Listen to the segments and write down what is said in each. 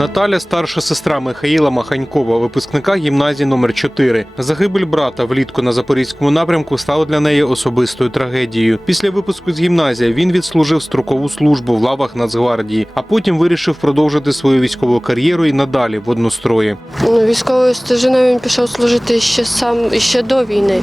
Наталя старша сестра Михаїла Маханькова, випускника гімназії номер 4 Загибель брата влітку на запорізькому напрямку стала для неї особистою трагедією. Після випуску з гімназії він відслужив строкову службу в лавах Нацгвардії, а потім вирішив продовжити свою військову кар'єру і надалі в однострої. Ну, військовою стежиною він пішов служити ще сам ще до війни.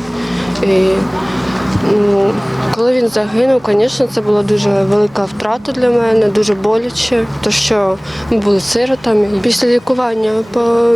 Коли він загинув, звісно, це була дуже велика втрата для мене, дуже боляче, тому що ми були сиротами. Після лікування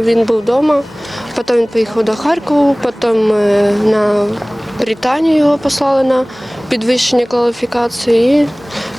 він був вдома, потім він поїхав до Харкову, потім е, на Британію його послали на підвищення кваліфікації. І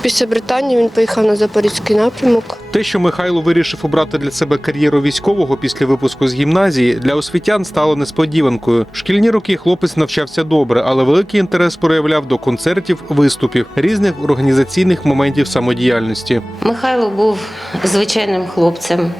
після Британії він поїхав на Запорізький напрямок. Те, що Михайло вирішив обрати для себе кар'єру військового після випуску з гімназії, для освітян стало несподіванкою. Шкільні роки хлопець навчався добре, але великий інтерес проявляв до концертів, виступів, різних організаційних моментів самодіяльності. Михайло був звичайним хлопцем.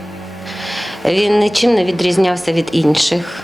Він нічим не відрізнявся від інших.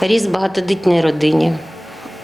Ріс в багатодітній родині,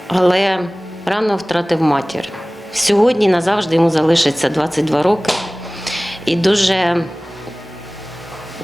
але рано втратив матір. Сьогодні назавжди йому залишиться 22 роки. І дуже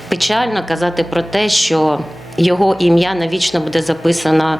печально казати про те, що його ім'я навічно буде записано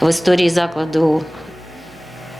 в історії закладу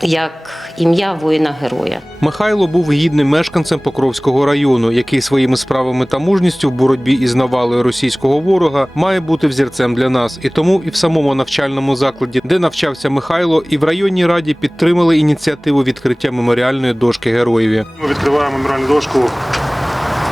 як ім'я воїна-героя. Михайло був гідним мешканцем Покровського району, який своїми справами та мужністю в боротьбі із навалою російського ворога має бути взірцем для нас. І тому і в самому навчальному закладі, де навчався Михайло, і в районній раді підтримали ініціативу відкриття меморіальної дошки героєві. Ми відкриваємо меморіальну дошку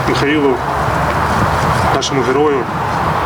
Михаїлу, нашому герою,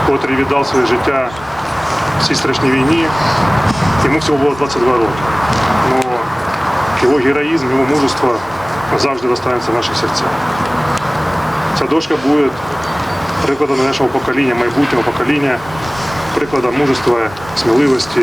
котрий віддав своє життя цій страшній війні. Йому всього було 22 роки. Но його героїзм, його мужество завжди залишається в наших серцях. Ця дошка буде прикладом нашого покоління, майбутнього покоління, прикладом мужества, сміливості,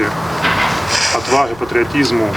отваги, патріотизму.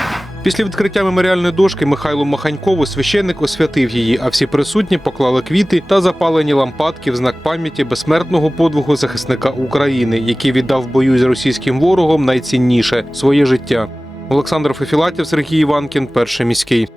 Після відкриття меморіальної дошки Михайлу Маханькову священник освятив її, а всі присутні поклали квіти та запалені лампадки в знак пам'яті безсмертного подвигу захисника України, який віддав бою з російським ворогом найцінніше своє життя. Олександр Фефілатів, Сергій Іванкін, перший міський.